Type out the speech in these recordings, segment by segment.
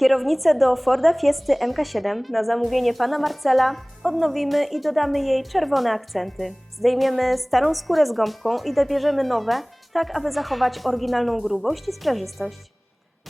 Kierownicę do Forda Fiesty MK7 na zamówienie pana Marcela odnowimy i dodamy jej czerwone akcenty. Zdejmiemy starą skórę z gąbką i dobierzemy nowe, tak aby zachować oryginalną grubość i sprężystość.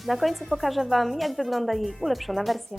Na końcu pokażę Wam, jak wygląda jej ulepszona wersja.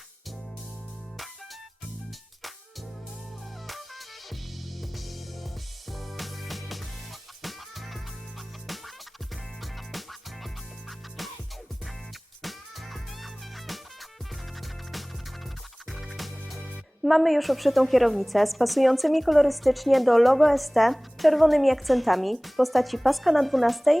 Mamy już obszytą kierownicę z pasującymi kolorystycznie do logo ST czerwonymi akcentami w postaci paska na 12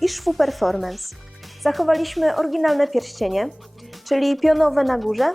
i szwu Performance. Zachowaliśmy oryginalne pierścienie, czyli pionowe na górze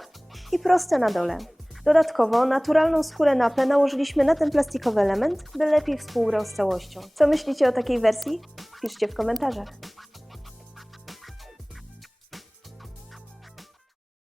i proste na dole. Dodatkowo naturalną skórę napę nałożyliśmy na ten plastikowy element, by lepiej współgrał z całością. Co myślicie o takiej wersji? Piszcie w komentarzach.